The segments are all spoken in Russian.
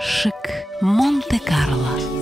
Шик Монте-Карло.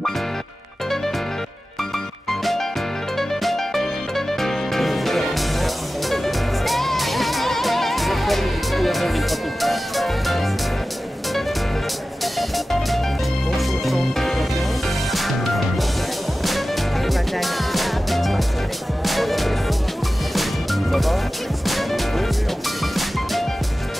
Bye.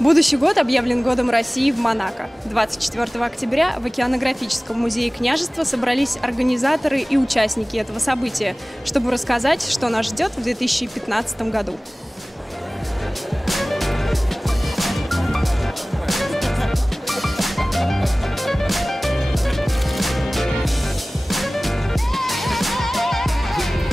Будущий год объявлен годом России в Монако. 24 октября в Океанографическом музее княжества собрались организаторы и участники этого события, чтобы рассказать, что нас ждет в 2015 году.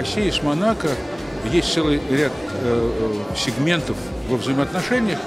России с Монако есть целый ряд э, э, сегментов во взаимоотношениях,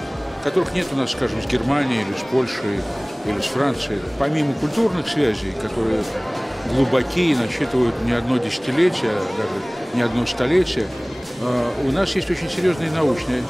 которых нет у нас, скажем, с Германией или с Польшей или с Францией. Помимо культурных связей, которые глубокие насчитывают не одно десятилетие, а даже не одно столетие, э, у нас есть очень серьезные научные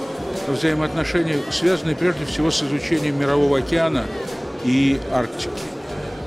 взаимоотношения, связанные прежде всего с изучением Мирового океана и Арктики.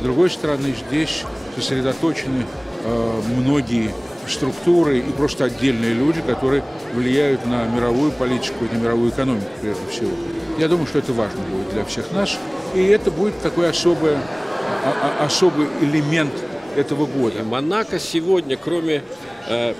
С другой стороны, здесь сосредоточены э, многие структуры и просто отдельные люди, которые влияют на мировую политику и на мировую экономику прежде всего. Я думаю, что это важно будет для всех нас, и это будет такой особый, а- а- особый элемент этого года. Монако сегодня, кроме э,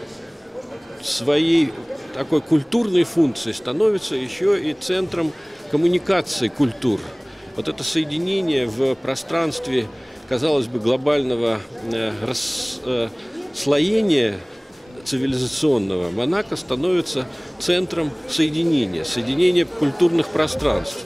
своей такой культурной функции, становится еще и центром коммуникации культур. Вот это соединение в пространстве, казалось бы, глобального э, расслоения цивилизационного, Монако становится центром соединения, соединения культурных пространств.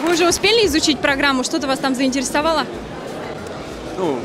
Вы уже успели изучить программу? Что-то вас там заинтересовало? Ну,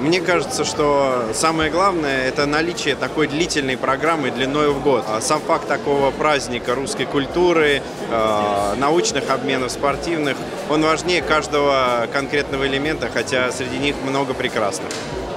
мне кажется, что самое главное – это наличие такой длительной программы длиной в год. А Сам факт такого праздника русской культуры, э, научных обменов, спортивных, он важнее каждого конкретного элемента, хотя среди них много прекрасных.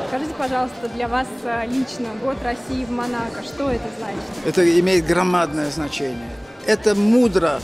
Скажите, пожалуйста, для вас э, лично год России в Монако, что это значит? Это имеет громадное значение. Это мудро,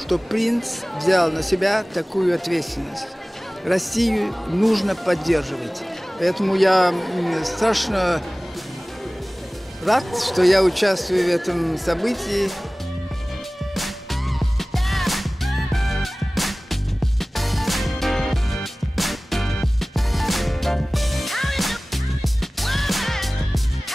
что принц взял на себя такую ответственность. Россию нужно поддерживать. Поэтому я страшно рад, что я участвую в этом событии.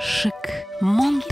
Шик Монте-Карло.